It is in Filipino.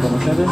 Gamot na din?